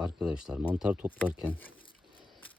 Arkadaşlar mantar toplarken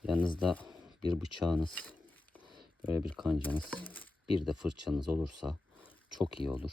yanınızda bir bıçağınız, böyle bir kancanız, bir de fırçanız olursa çok iyi olur.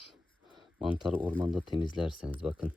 Mantarı ormanda temizlerseniz bakın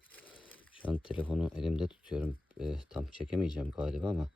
şu an telefonu elimde tutuyorum. Ee, tam çekemeyeceğim galiba ama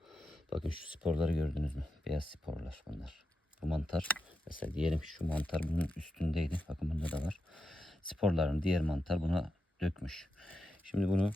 bakın şu sporları gördünüz mü? Beyaz sporlar bunlar. Bu mantar mesela diyelim şu mantar bunun üstündeydi. Bakın bunda da var. Sporların diğer mantar buna dökmüş. Şimdi bunu e, bu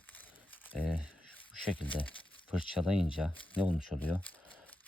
şekilde fırçalayınca ne olmuş oluyor?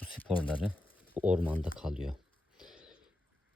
Bu sporları bu ormanda kalıyor.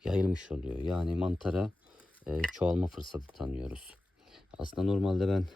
Yayılmış oluyor. Yani mantara e, çoğalma fırsatı tanıyoruz. Aslında normalde ben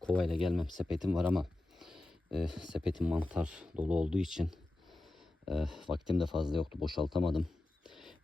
kovayla gelmem. Sepetim var ama e, sepetim mantar dolu olduğu için e, vaktim de fazla yoktu. Boşaltamadım.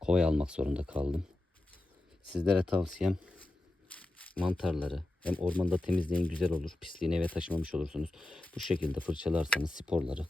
Kovaya almak zorunda kaldım. Sizlere tavsiyem mantarları hem ormanda temizleyin güzel olur. Pisliğini eve taşımamış olursunuz. Bu şekilde fırçalarsanız sporları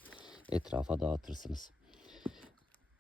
etrafa dağıtırsınız.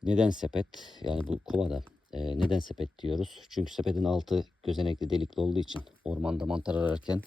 Neden sepet? Yani bu kovada e, neden sepet diyoruz? Çünkü sepetin altı gözenekli delikli olduğu için ormanda mantar ararken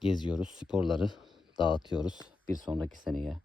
geziyoruz. Sporları dağıtıyoruz. Bir sonraki seneye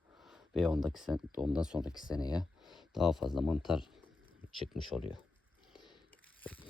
ve ondaki sen, ondan sonraki seneye daha fazla mantar çıkmış oluyor.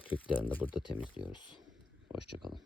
Köklerini de burada temizliyoruz. Hoşçakalın.